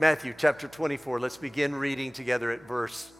Matthew chapter 24. Let's begin reading together at verse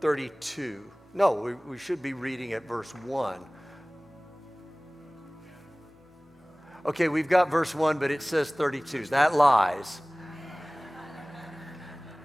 32. No, we, we should be reading at verse 1. Okay, we've got verse 1, but it says 32. That lies.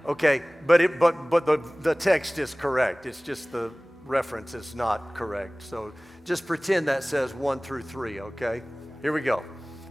Okay, but, it, but, but the, the text is correct. It's just the reference is not correct. So just pretend that says 1 through 3, okay? Here we go.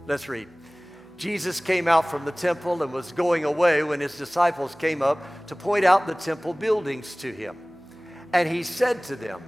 Let's read. Jesus came out from the temple and was going away when his disciples came up to point out the temple buildings to him. And he said to them,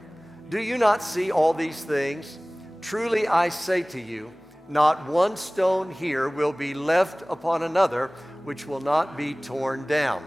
Do you not see all these things? Truly I say to you, not one stone here will be left upon another which will not be torn down.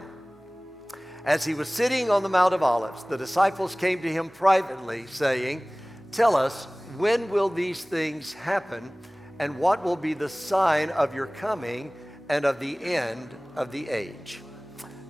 As he was sitting on the Mount of Olives, the disciples came to him privately, saying, Tell us, when will these things happen? And what will be the sign of your coming and of the end of the age.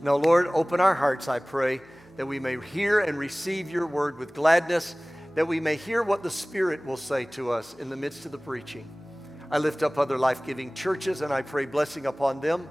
Now, Lord, open our hearts, I pray, that we may hear and receive your word with gladness, that we may hear what the Spirit will say to us in the midst of the preaching. I lift up other life giving churches and I pray blessing upon them.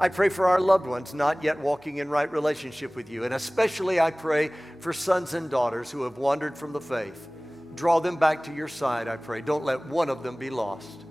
I pray for our loved ones not yet walking in right relationship with you. And especially I pray for sons and daughters who have wandered from the faith. Draw them back to your side, I pray. Don't let one of them be lost.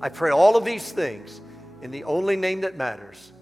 I pray all of these things in the only name that matters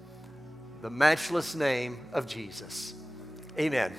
the matchless name of Jesus. Amen.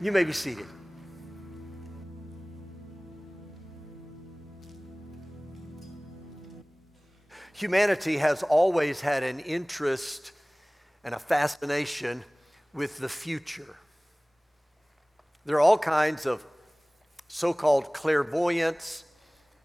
You may be seated. Humanity has always had an interest and a fascination with the future. There are all kinds of so called clairvoyants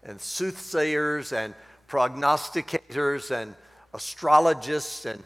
and soothsayers and prognosticators and astrologists and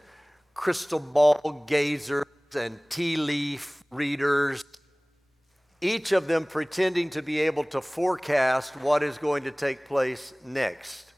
crystal ball gazers and tea leaf readers, each of them pretending to be able to forecast what is going to take place next.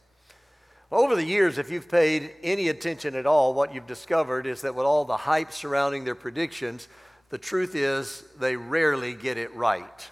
Over the years, if you've paid any attention at all, what you've discovered is that with all the hype surrounding their predictions, the truth is they rarely get it right.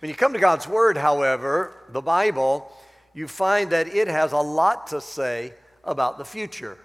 When you come to God's Word, however, the Bible, you find that it has a lot to say about the future.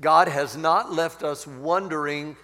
God has not left us wondering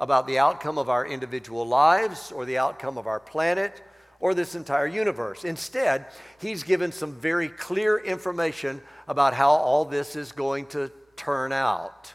about the outcome of our individual lives or the outcome of our planet or this entire universe. Instead, He's given some very clear information about how all this is going to turn out.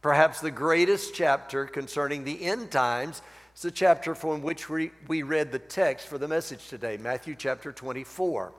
Perhaps the greatest chapter concerning the end times is the chapter from which we, we read the text for the message today, Matthew chapter 24.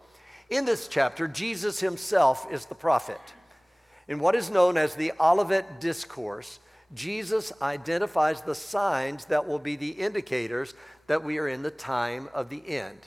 In this chapter, Jesus himself is the prophet. In what is known as the Olivet Discourse, Jesus identifies the signs that will be the indicators that we are in the time of the end.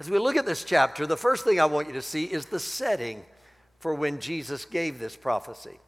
As we look at this chapter, the first thing I want you to see is the setting for when Jesus gave this prophecy.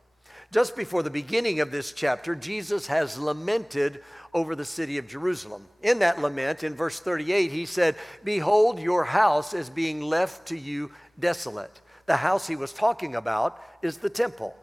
Just before the beginning of this chapter, Jesus has lamented over the city of Jerusalem. In that lament, in verse 38, he said, Behold, your house is being left to you desolate. The house he was talking about is the temple.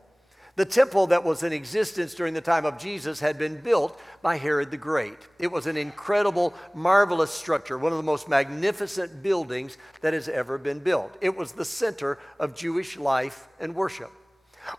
The temple that was in existence during the time of Jesus had been built by Herod the Great. It was an incredible, marvelous structure, one of the most magnificent buildings that has ever been built. It was the center of Jewish life and worship.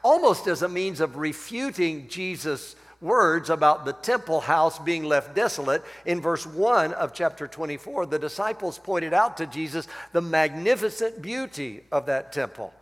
Almost as a means of refuting Jesus' words about the temple house being left desolate, in verse 1 of chapter 24, the disciples pointed out to Jesus the magnificent beauty of that temple.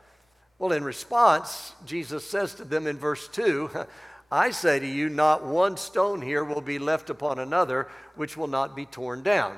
Well, in response, Jesus says to them in verse 2, I say to you, not one stone here will be left upon another which will not be torn down.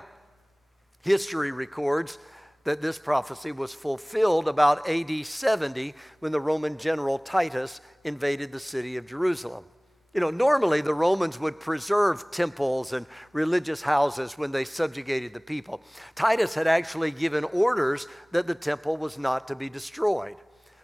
History records that this prophecy was fulfilled about AD 70 when the Roman general Titus invaded the city of Jerusalem. You know, normally the Romans would preserve temples and religious houses when they subjugated the people. Titus had actually given orders that the temple was not to be destroyed.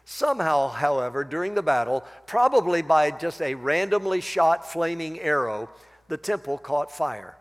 Somehow, however, during the battle, probably by just a randomly shot flaming arrow, the temple caught fire.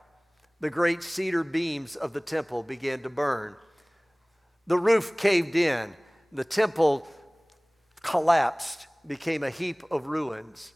The great cedar beams of the temple began to burn. The roof caved in. The temple collapsed, became a heap of ruins.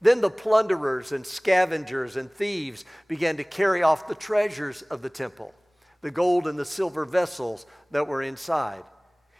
Then the plunderers and scavengers and thieves began to carry off the treasures of the temple, the gold and the silver vessels that were inside.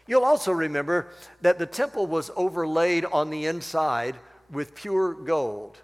You'll also remember that the temple was overlaid on the inside with pure gold.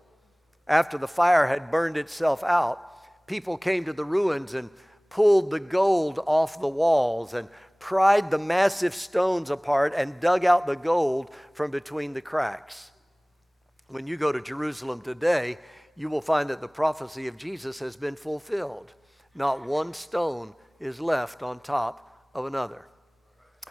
After the fire had burned itself out, people came to the ruins and pulled the gold off the walls and pried the massive stones apart and dug out the gold from between the cracks. When you go to Jerusalem today, you will find that the prophecy of Jesus has been fulfilled. Not one stone is left on top of another.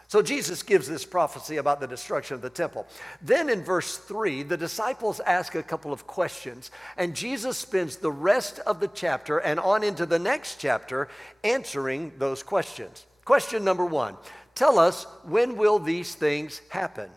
So Jesus gives this prophecy about the destruction of the temple. Then in verse 3, the disciples ask a couple of questions, and Jesus spends the rest of the chapter and on into the next chapter answering those questions. Question number one Tell us, when will these things happen?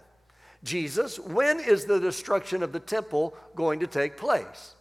Jesus, when is the destruction of the temple going to take place?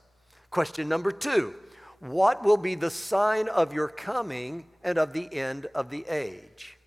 Question number two What will be the sign of your coming and of the end of the age?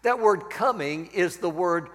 That word coming is the word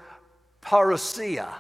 parousia.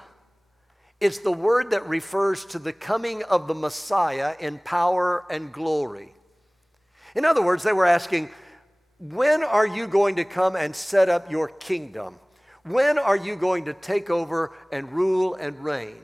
It's the word that refers to the coming of the Messiah in power and glory. In other words, they were asking, when are you going to come and set up your kingdom? When are you going to take over and rule and reign?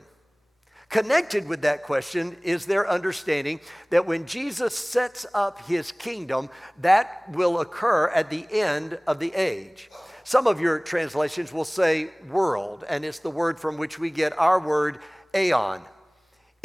Connected with that question is their understanding that when Jesus sets up his kingdom, that will occur at the end of the age. Some of your translations will say world, and it's the word from which we get our word aeon.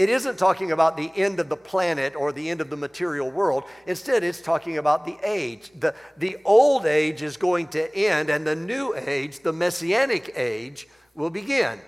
It isn't talking about the end of the planet or the end of the material world. Instead, it's talking about the age. The, the old age is going to end, and the new age, the messianic age, will begin.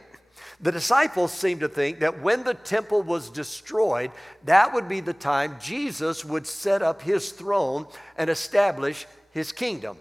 The disciples seem to think that when the temple was destroyed, that would be the time Jesus would set up his throne and establish his kingdom.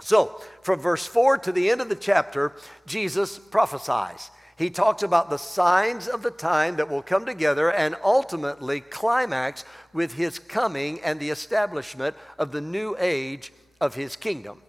So, from verse 4 to the end of the chapter, Jesus prophesies. He talks about the signs of the time that will come together and ultimately climax with his coming and the establishment of the new age of his kingdom.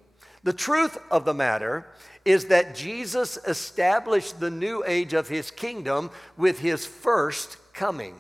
The truth of the matter is that Jesus established the new age of his kingdom with his first coming.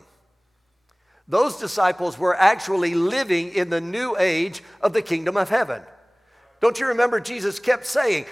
Those disciples were actually living in the new age of the kingdom of heaven. Don't you remember Jesus kept saying,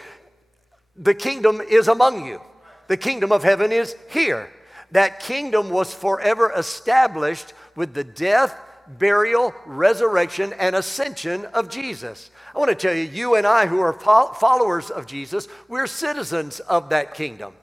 The kingdom is among you, the kingdom of heaven is here. That kingdom was forever established with the death, burial, resurrection, and ascension of Jesus. I want to tell you, you and I, who are followers of Jesus, we're citizens of that kingdom.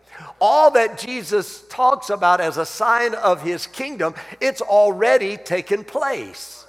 All that Jesus talks about as a sign of his kingdom, it's already taken place.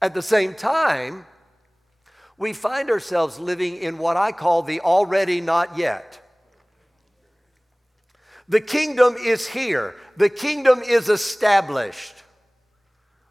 At the same time, we find ourselves living in what I call the already not yet. The kingdom is here, the kingdom is established.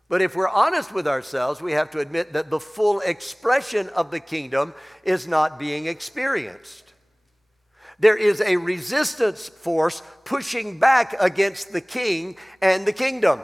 But if we're honest with ourselves, we have to admit that the full expression of the kingdom is not being experienced. There is a resistance force pushing back against the king and the kingdom.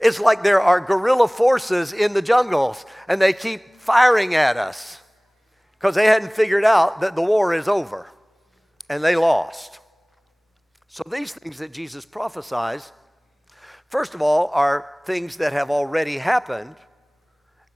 It's like there are guerrilla forces in the jungles and they keep firing at us because they hadn't figured out that the war is over and they lost. So, these things that Jesus prophesies, first of all, are things that have already happened,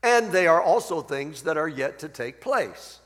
and they are also things that are yet to take place.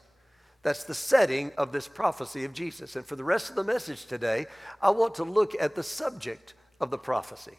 That's the setting of this prophecy of Jesus. And for the rest of the message today, I want to look at the subject of the prophecy.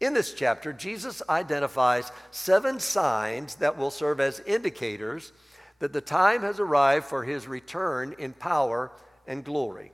In this chapter, Jesus identifies seven signs that will serve as indicators that the time has arrived for his return in power and glory.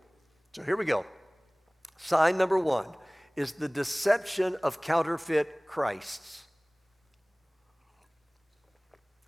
So here we go. Sign number one is the deception of counterfeit Christs.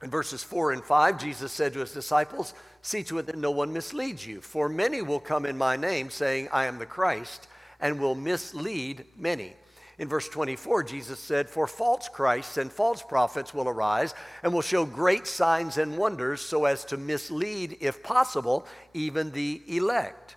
In verses 4 and 5, Jesus said to his disciples, See to it that no one misleads you, for many will come in my name, saying, I am the Christ, and will mislead many. In verse 24, Jesus said, For false Christs and false prophets will arise and will show great signs and wonders so as to mislead, if possible, even the elect.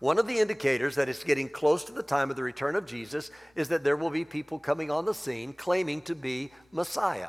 One of the indicators that it's getting close to the time of the return of Jesus is that there will be people coming on the scene claiming to be Messiah.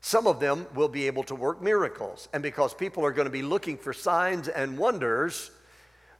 Some of them will be able to work miracles. And because people are going to be looking for signs and wonders,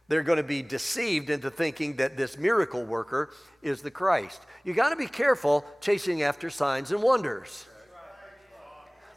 they're going to be deceived into thinking that this miracle worker is the Christ. You got to be careful chasing after signs and wonders.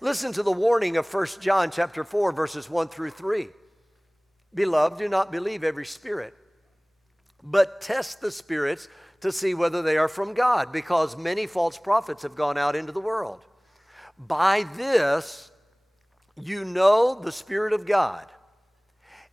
Listen to the warning of 1 John chapter 4 verses 1 through 3. Beloved, do not believe every spirit but test the spirits to see whether they are from God, because many false prophets have gone out into the world. By this, you know the Spirit of God.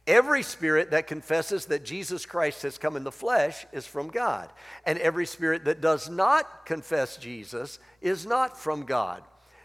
Every spirit that confesses that Jesus Christ has come in the flesh is from God, and every spirit that does not confess Jesus is not from God.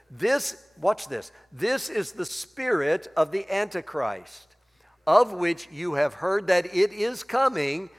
This, watch this, this is the spirit of the Antichrist, of which you have heard that it is coming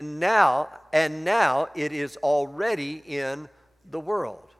now, and now it is already in the world.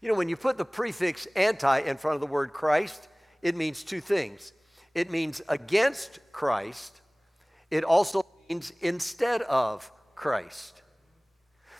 You know, when you put the prefix anti in front of the word Christ, it means two things it means against Christ, it also means instead of Christ.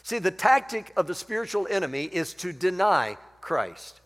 See, the tactic of the spiritual enemy is to deny Christ.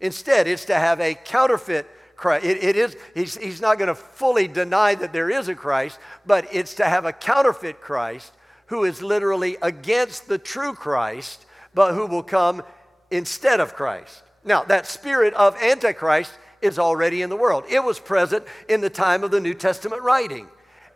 Instead, it's to have a counterfeit Christ. It, it is, he's, he's not going to fully deny that there is a Christ, but it's to have a counterfeit Christ who is literally against the true Christ, but who will come instead of Christ. Now, that spirit of Antichrist is already in the world. It was present in the time of the New Testament writing,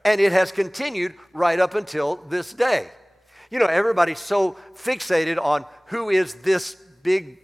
and it has continued right up until this day. You know, everybody's so fixated on who is this big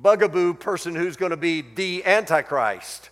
bugaboo person who's going to be the Antichrist.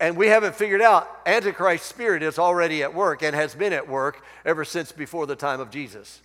And we haven't figured out Antichrist spirit is already at work and has been at work ever since before the time of Jesus.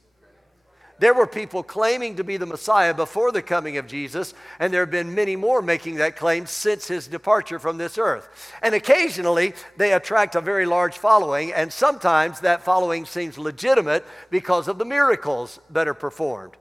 There were people claiming to be the Messiah before the coming of Jesus, and there have been many more making that claim since his departure from this earth. And occasionally, they attract a very large following, and sometimes that following seems legitimate because of the miracles that are performed.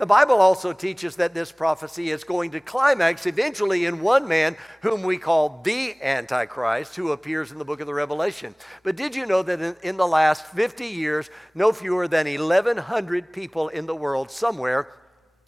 The Bible also teaches that this prophecy is going to climax eventually in one man whom we call the Antichrist, who appears in the book of the Revelation. But did you know that in, in the last 50 years, no fewer than 1,100 people in the world somewhere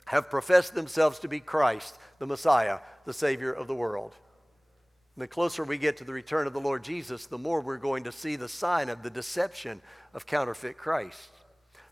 have professed themselves to be Christ, the Messiah, the Savior of the world? And the closer we get to the return of the Lord Jesus, the more we're going to see the sign of the deception of counterfeit Christ.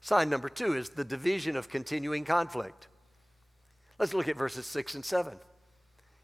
Sign number two is the division of continuing conflict. Let's look at verses six and seven.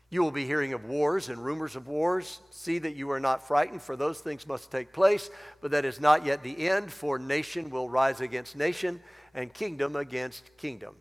You will be hearing of wars and rumors of wars. See that you are not frightened, for those things must take place, but that is not yet the end, for nation will rise against nation and kingdom against kingdom.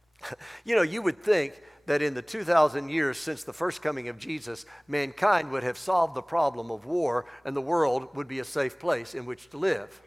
you know, you would think that in the 2,000 years since the first coming of Jesus, mankind would have solved the problem of war and the world would be a safe place in which to live.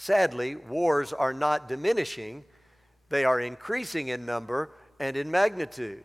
Sadly, wars are not diminishing, they are increasing in number and in magnitude.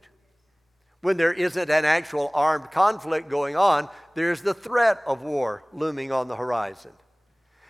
When there isn't an actual armed conflict going on, there's the threat of war looming on the horizon.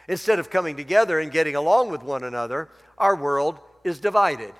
Instead of coming together and getting along with one another, our world is divided.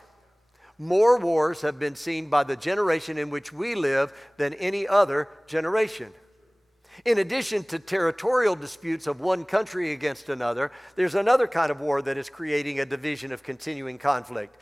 More wars have been seen by the generation in which we live than any other generation. In addition to territorial disputes of one country against another, there's another kind of war that is creating a division of continuing conflict.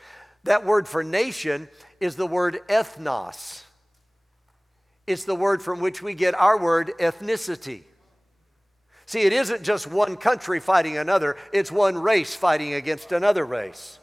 That word for nation is the word ethnos. It's the word from which we get our word ethnicity. See, it isn't just one country fighting another, it's one race fighting against another race.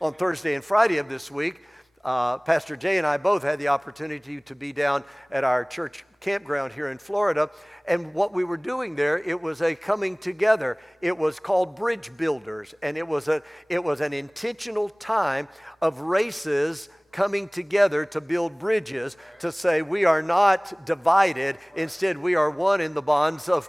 On Thursday and Friday of this week, uh, Pastor Jay and I both had the opportunity to be down at our church campground here in Florida. And what we were doing there, it was a coming together. It was called Bridge Builders. And it was, a, it was an intentional time of races coming together to build bridges to say we are not divided. Instead, we are one in the bonds of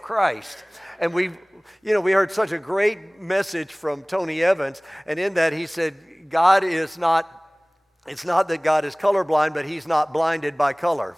Christ. And we, you know, we heard such a great message from Tony Evans. And in that, he said, God is not it's not that God is colorblind, but he's not blinded by color.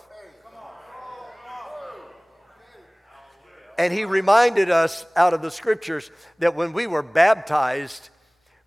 And he reminded us out of the scriptures that when we were baptized,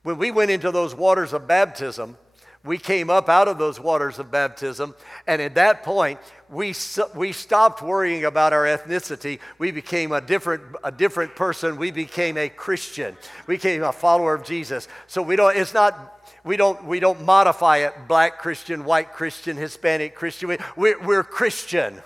when we went into those waters of baptism, we came up out of those waters of baptism, and at that point, we, we stopped worrying about our ethnicity. We became a different, a different person. We became a Christian. We became a follower of Jesus. So we don't, it's not, we don't, we don't modify it black Christian, white Christian, Hispanic Christian. We, we're, we're Christian.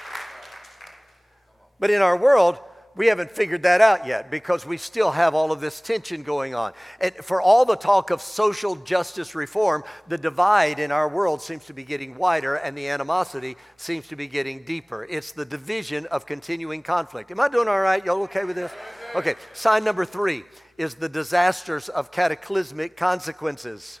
But in our world, We haven't figured that out yet because we still have all of this tension going on. And for all the talk of social justice reform, the divide in our world seems to be getting wider and the animosity seems to be getting deeper. It's the division of continuing conflict. Am I doing all right? Y'all okay with this? Okay, sign number three is the disasters of cataclysmic consequences.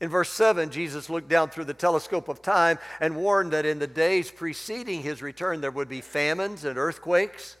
In verse 7, Jesus looked down through the telescope of time and warned that in the days preceding his return there would be famines and earthquakes.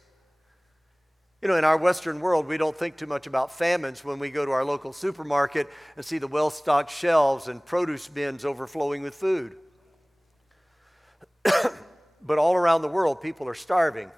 You know, in our Western world, we don't think too much about famines when we go to our local supermarket and see the well stocked shelves and produce bins overflowing with food. but all around the world, people are starving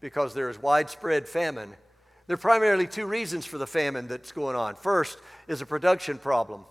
because there is widespread famine. There are primarily two reasons for the famine that's going on. First is a production problem.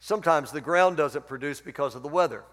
Sometimes the ground doesn't produce because of the weather.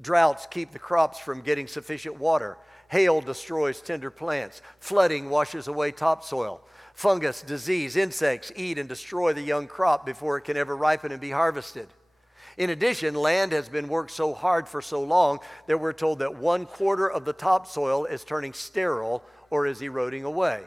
Droughts keep the crops from getting sufficient water. Hail destroys tender plants. Flooding washes away topsoil. Fungus, disease, insects eat and destroy the young crop before it can ever ripen and be harvested. In addition, land has been worked so hard for so long that we're told that one quarter of the topsoil is turning sterile or is eroding away.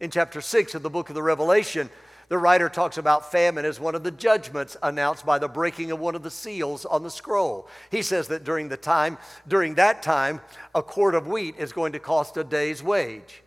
In chapter 6 of the book of the Revelation, the writer talks about famine as one of the judgments announced by the breaking of one of the seals on the scroll. He says that during the time, during that time, a quart of wheat is going to cost a day's wage.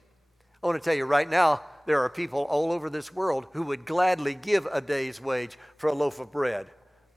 I want to tell you right now, there are people all over this world who would gladly give a day's wage for a loaf of bread,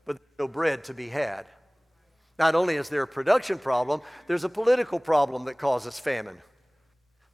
but there's no bread to be had. Not only is there a production problem, there's a political problem that causes famine.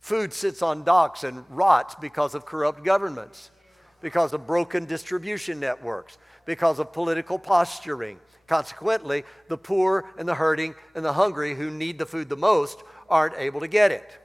Food sits on docks and rots because of corrupt governments because of broken distribution networks, because of political posturing. Consequently, the poor and the hurting and the hungry who need the food the most aren't able to get it.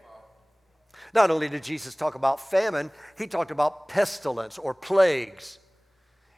Not only did Jesus talk about famine, he talked about pestilence or plagues.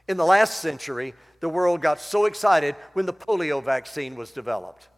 In the last century, the world got so excited when the polio vaccine was developed.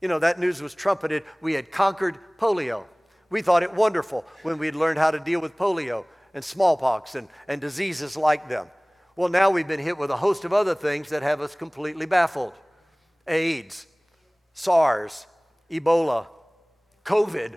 You know, that news was trumpeted. We had conquered polio. We thought it wonderful when we'd learned how to deal with polio and smallpox and, and diseases like them. Well, now we've been hit with a host of other things that have us completely baffled AIDS, SARS, Ebola, COVID.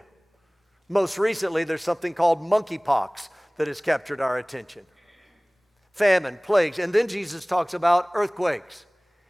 Most recently, there's something called monkeypox that has captured our attention. Famine, plagues, and then Jesus talks about earthquakes.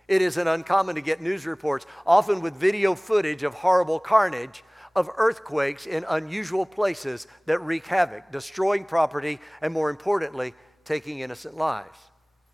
It isn't uncommon to get news reports, often with video footage of horrible carnage, of earthquakes in unusual places that wreak havoc, destroying property, and more importantly, taking innocent lives.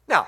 Now,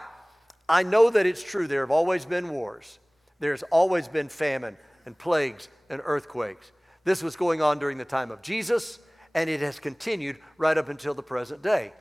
I know that it's true there have always been wars, there's always been famine and plagues and earthquakes. This was going on during the time of Jesus, and it has continued right up until the present day.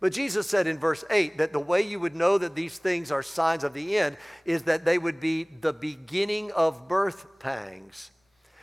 But Jesus said in verse 8 that the way you would know that these things are signs of the end is that they would be the beginning of birth pangs.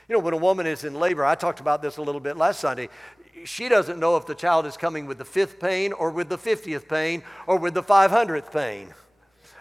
You know, when a woman is in labor, I talked about this a little bit last Sunday. She doesn't know if the child is coming with the fifth pain or with the 50th pain or with the 500th pain.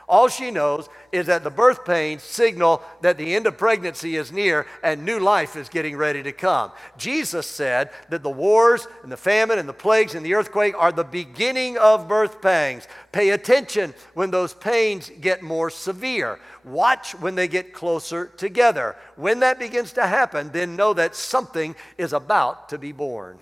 All she knows is that the birth pains signal that the end of pregnancy is near and new life is getting ready to come. Jesus said that the wars and the famine and the plagues and the earthquake are the beginning of birth pangs. Pay attention when those pains get more severe. Watch when they get closer together. When that begins to happen, then know that something is about to be born.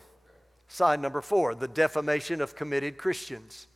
Sign number four the defamation of committed Christians.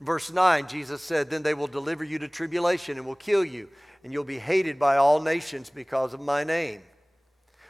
Verse 9, Jesus said, Then they will deliver you to tribulation and will kill you, and you'll be hated by all nations because of my name.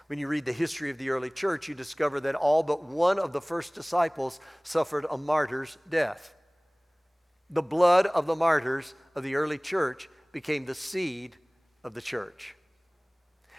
When you read the history of the early church, you discover that all but one of the first disciples suffered a martyr's death. The blood of the martyrs of the early church became the seed of the church.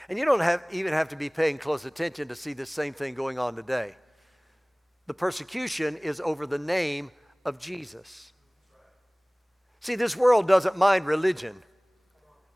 And you don't have, even have to be paying close attention to see the same thing going on today. The persecution is over the name of Jesus. See, this world doesn't mind religion,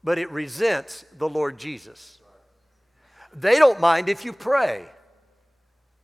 but it resents the Lord Jesus. They don't mind if you pray,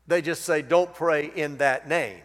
they just say, don't pray in that name.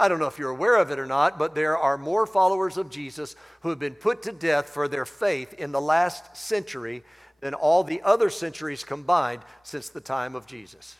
I don't know if you're aware of it or not, but there are more followers of Jesus who have been put to death for their faith in the last century than all the other centuries combined since the time of Jesus.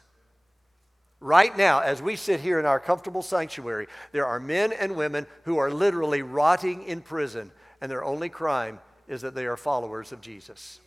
Right now, as we sit here in our comfortable sanctuary, there are men and women who are literally rotting in prison, and their only crime is that they are followers of Jesus.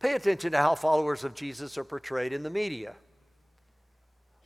Pay attention to how followers of Jesus are portrayed in the media.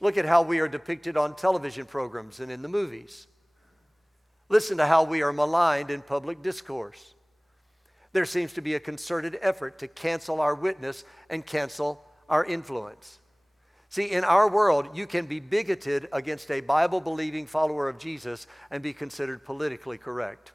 Look at how we are depicted on television programs and in the movies. Listen to how we are maligned in public discourse. There seems to be a concerted effort to cancel our witness and cancel our influence. See, in our world, you can be bigoted against a Bible believing follower of Jesus and be considered politically correct.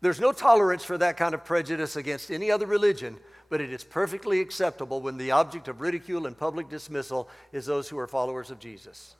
There's no tolerance for that kind of prejudice against any other religion, but it is perfectly acceptable when the object of ridicule and public dismissal is those who are followers of Jesus.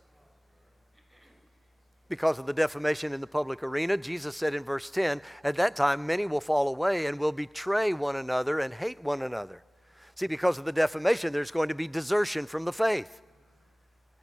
Because of the defamation in the public arena, Jesus said in verse 10 At that time, many will fall away and will betray one another and hate one another. See, because of the defamation, there's going to be desertion from the faith.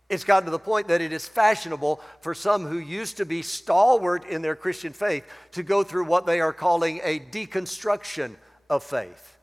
It's gotten to the point that it is fashionable for some who used to be stalwart in their Christian faith to go through what they are calling a deconstruction of faith.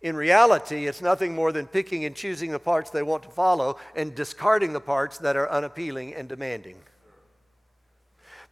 In reality, it's nothing more than picking and choosing the parts they want to follow and discarding the parts that are unappealing and demanding.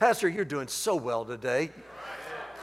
Pastor, you're doing so well today.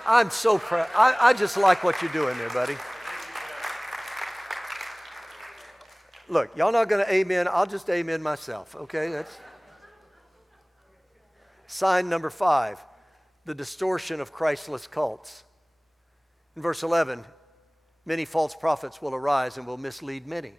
I'm so proud. I, I just like what you're doing there, buddy. Look, y'all not going to amen. I'll just amen myself, okay? That's sign number five the distortion of Christless cults. In verse 11, many false prophets will arise and will mislead many.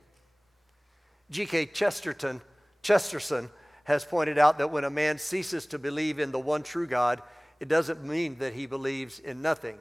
G.K. Chesterton, Chesterton has pointed out that when a man ceases to believe in the one true God, it doesn't mean that he believes in nothing.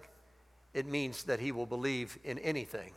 It means that he will believe in anything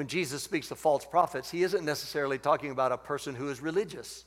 when Jesus speaks of false prophets, he isn't necessarily talking about a person who is religious.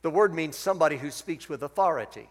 The word means somebody who speaks with authority.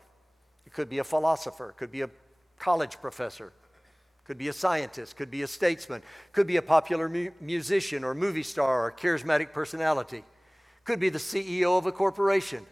It could be a philosopher, could be a college professor, could be a scientist, could be a statesman, could be a popular mu- musician or movie star or charismatic personality, could be the CEO of a corporation.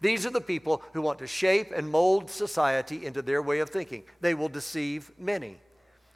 These are the people who want to shape and mold society into their way of thinking. They will deceive many.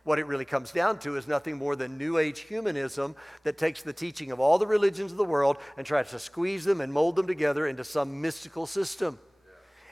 What it really comes down to is nothing more than New Age humanism that takes the teaching of all the religions of the world and tries to squeeze them and mold them together into some mystical system.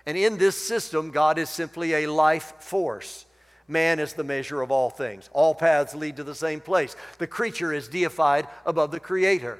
And in this system, God is simply a life force. Man is the measure of all things. All paths lead to the same place. The creature is deified above the creator.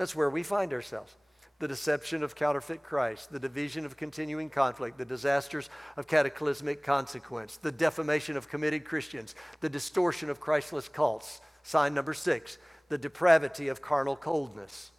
That's where we find ourselves the deception of counterfeit Christ, the division of continuing conflict, the disasters of cataclysmic consequence, the defamation of committed Christians, the distortion of Christless cults. Sign number six, the depravity of carnal coldness.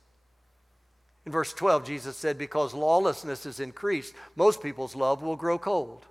In verse 12, Jesus said, Because lawlessness is increased, most people's love will grow cold.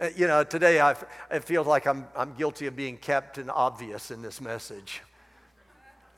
Uh, you know, today I, it feels like I'm, I'm guilty of being Captain Obvious in this message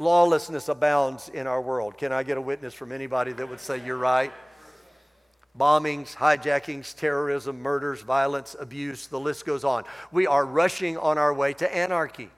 lawlessness abounds in our world. Can I get a witness from anybody that would say you're right? Bombings, hijackings, terrorism, murders, violence, abuse, the list goes on. We are rushing on our way to anarchy.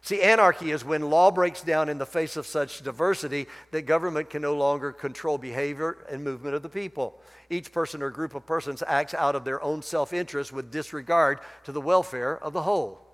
See, anarchy is when law breaks down in the face of such diversity that government can no longer control behavior and movement of the people. Each person or group of persons acts out of their own self interest with disregard to the welfare of the whole.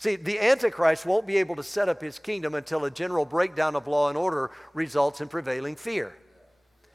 See, the Antichrist won't be able to set up his kingdom until a general breakdown of law and order results in prevailing fear.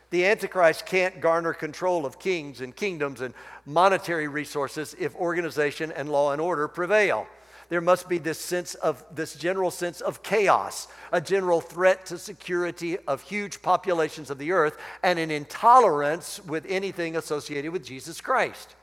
The Antichrist can't garner control of kings and kingdoms and monetary resources if organization and law and order prevail. There must be this sense of this general sense of chaos, a general threat to security of huge populations of the earth, and an intolerance with anything associated with Jesus Christ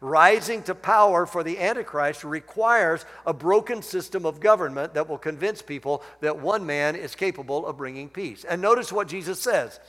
rising to power for the Antichrist requires a broken system of government that will convince people that one man is capable of bringing peace. And notice what Jesus says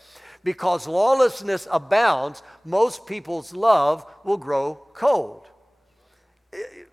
because lawlessness abounds, most people's love will grow cold.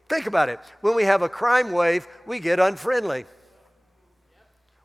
Think about it. When we have a crime wave, we get unfriendly.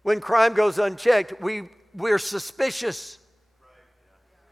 When crime goes unchecked, we, we're suspicious.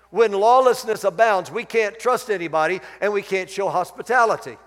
When lawlessness abounds, we can't trust anybody and we can't show hospitality.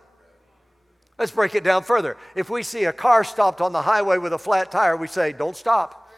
Let's break it down further. If we see a car stopped on the highway with a flat tire, we say, Don't stop.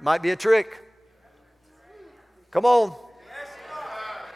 Might be a trick. Come on.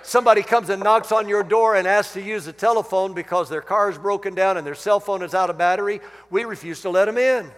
Somebody comes and knocks on your door and asks to use the telephone because their car is broken down and their cell phone is out of battery. We refuse to let them in.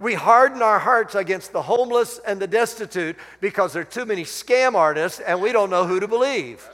We harden our hearts against the homeless and the destitute because there are too many scam artists and we don't know who to believe.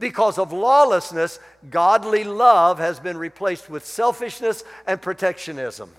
Because of lawlessness, godly love has been replaced with selfishness and protectionism.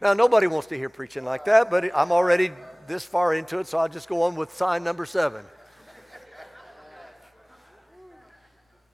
Now, nobody wants to hear preaching like that, but I'm already this far into it, so I'll just go on with sign number seven.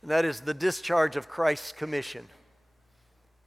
And that is the discharge of Christ's commission.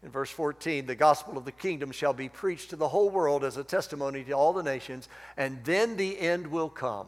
In verse 14, the gospel of the kingdom shall be preached to the whole world as a testimony to all the nations, and then the end will come.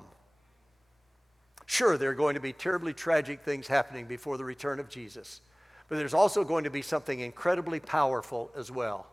Sure, there are going to be terribly tragic things happening before the return of Jesus, but there's also going to be something incredibly powerful as well.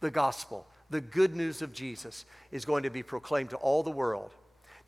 The gospel, the good news of Jesus, is going to be proclaimed to all the world.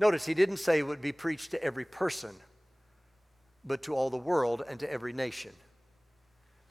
Notice he didn't say it would be preached to every person, but to all the world and to every nation.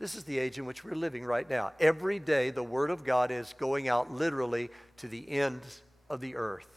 This is the age in which we're living right now. Every day, the Word of God is going out literally to the ends of the earth.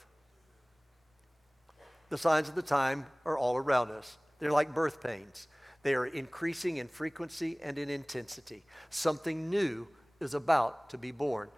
The signs of the time are all around us. They're like birth pains, they are increasing in frequency and in intensity. Something new is about to be born.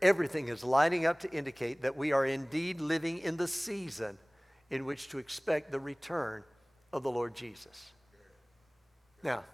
Everything is lining up to indicate that we are indeed living in the season in which to expect the return of the Lord Jesus. Now,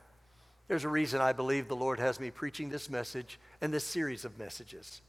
there's a reason I believe the Lord has me preaching this message and this series of messages.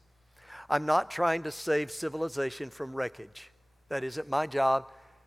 I'm not trying to save civilization from wreckage. That isn't my job,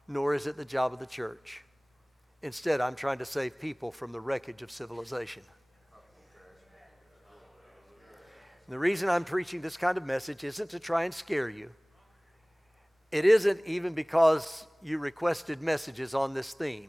nor is it the job of the church. Instead, I'm trying to save people from the wreckage of civilization. And the reason I'm preaching this kind of message isn't to try and scare you. It isn't even because you requested messages on this theme.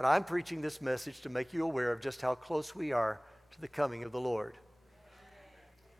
But I'm preaching this message to make you aware of just how close we are to the coming of the Lord.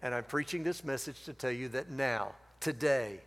And I'm preaching this message to tell you that now, today,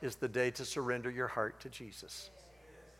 is the day to surrender your heart to Jesus.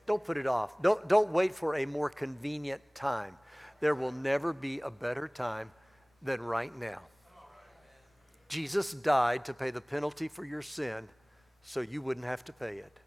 Don't put it off. Don't, don't wait for a more convenient time. There will never be a better time than right now. Jesus died to pay the penalty for your sin so you wouldn't have to pay it.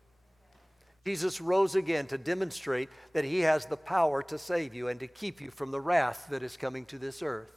Jesus rose again to demonstrate that he has the power to save you and to keep you from the wrath that is coming to this earth.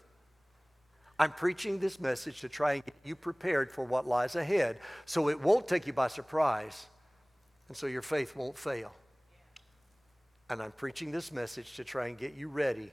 I'm preaching this message to try and get you prepared for what lies ahead so it won't take you by surprise and so your faith won't fail. And I'm preaching this message to try and get you ready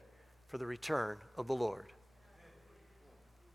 for the return of the Lord.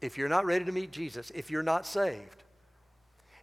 If you're not ready to meet Jesus, if you're not saved,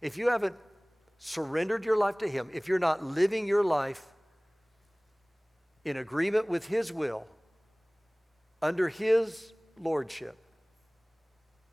if you haven't surrendered your life to Him, if you're not living your life in agreement with His will, under His lordship,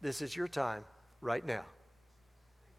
this is your time right now.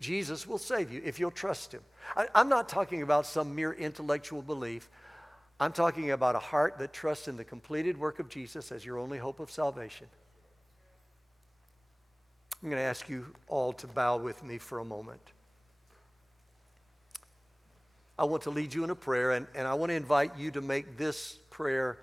Jesus will save you if you'll trust Him. I, am not talking about some mere intellectual belief. I'm talking about a heart that trusts in the completed work of Jesus as your only hope of salvation. I'm going to ask you all to bow with me for a moment. I want to lead you in a prayer, and, and I want to invite you to make this prayer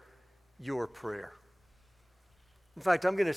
your prayer. In fact, I'm, to,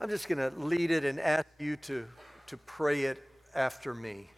I'm just going to lead it and ask you to, to pray it after me.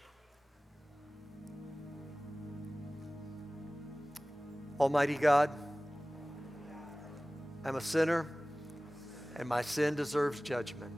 Almighty God, I'm a sinner, and my sin deserves judgment.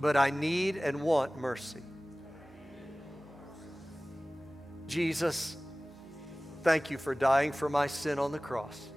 But I need and want mercy. Jesus, thank you for dying for my sin on the cross.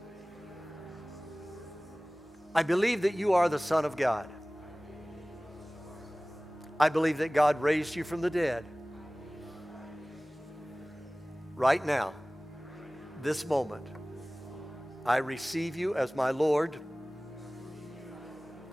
I believe that you are the Son of God. I believe that God raised you from the dead. Right now, this moment, I receive you as my Lord,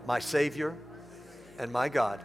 my Savior, and my God.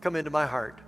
Come into my heart.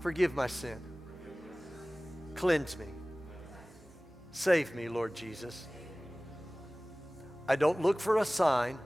Forgive my sin. Cleanse me. Save me, Lord Jesus. I don't look for a sign.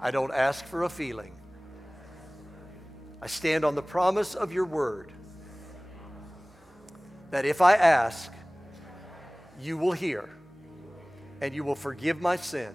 I don't ask for a feeling. I stand on the promise of your word that if I ask, you will hear and you will forgive my sin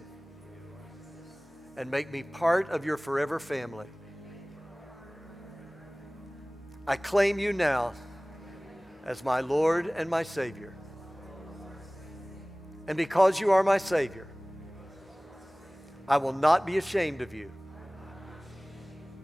and make me part of your forever family. I claim you now as my Lord and my Savior. And because you are my Savior, I will not be ashamed of you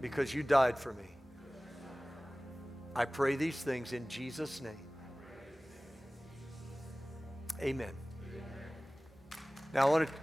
because you died for me. I pray these things in Jesus' name. Amen. Now I want to.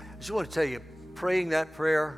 I just want to tell you, praying that prayer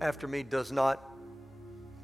after me does not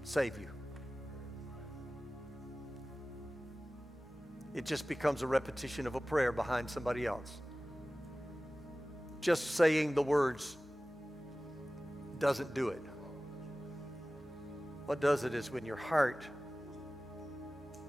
save you. It just becomes a repetition of a prayer behind somebody else. Just saying the words doesn't do it. What does it is when your heart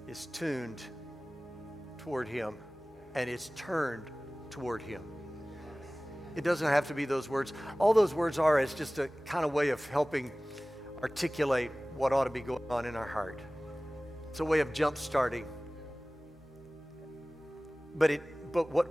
is tuned toward Him and it's turned toward Him. It doesn't have to be those words. All those words are is just a kind of way of helping articulate what ought to be going on in our heart. It's a way of jump starting. But it but what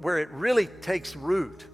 where it really takes root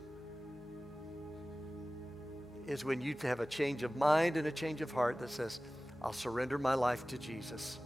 is when you have a change of mind and a change of heart that says, I'll surrender my life to Jesus.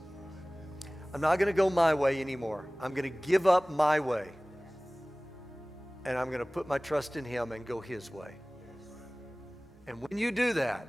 I'm not going to go my way anymore. I'm going to give up my way. And I'm going to put my trust in Him and go His way. And when you do that,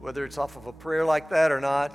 whether it's off of a prayer like that or not,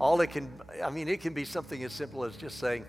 all it can, I mean, it can be something as simple as just saying,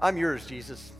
I'm yours, Jesus.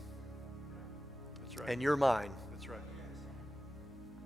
That's right. And you're mine. That's right.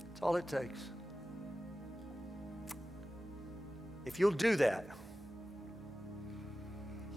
That's all it takes. If you'll do that,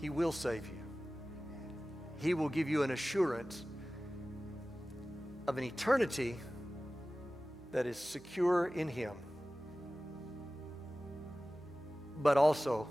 He will save you. He will give you an assurance of an eternity that is secure in Him, but also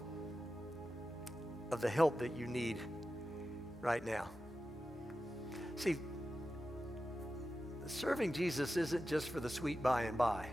of the help that you need right now. See, serving Jesus isn't just for the sweet by and by,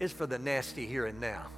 it's for the nasty here and now.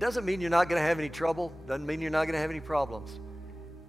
Doesn't mean you're not going to have any trouble, doesn't mean you're not going to have any problems.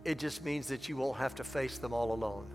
It just means that you won't have to face them all alone.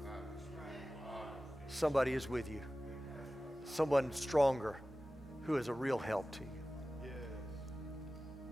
Somebody is with you, someone stronger who is a real help to you.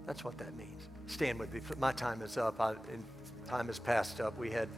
That's what that means. Stand with me. My time is up. I, time has passed up. We had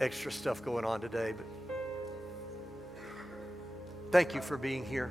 extra stuff going on today, but thank you for being here.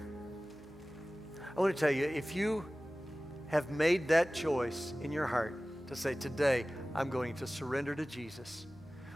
I want to tell you if you have made that choice in your heart to say, Today, I'm going to surrender to Jesus,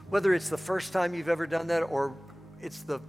whether it's the first time you've ever done that or it's the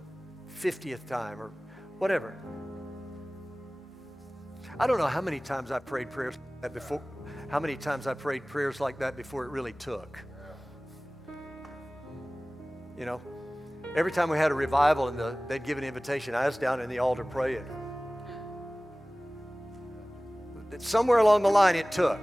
50th time or whatever. I don't know how many times I prayed prayers like that before, how many times I prayed prayers like that before it really took. You know, every time we had a revival and the, they'd give an invitation, I was down in the altar praying that somewhere along the line it took,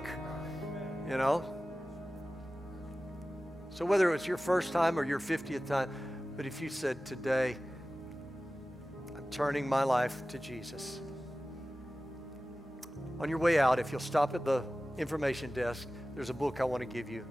you know? So whether it was your first time or your 50th time, but if you said, Today, I'm turning my life to Jesus. On your way out, if you'll stop at the information desk, there's a book I want to give you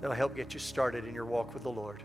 that'll help get you started in your walk with the Lord.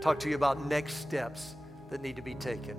Talk to you about next steps that need to be taken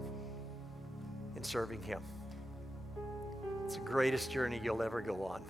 in serving Him. It's the greatest journey you'll ever go on.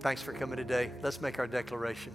Thanks for coming today. Let's make our declaration.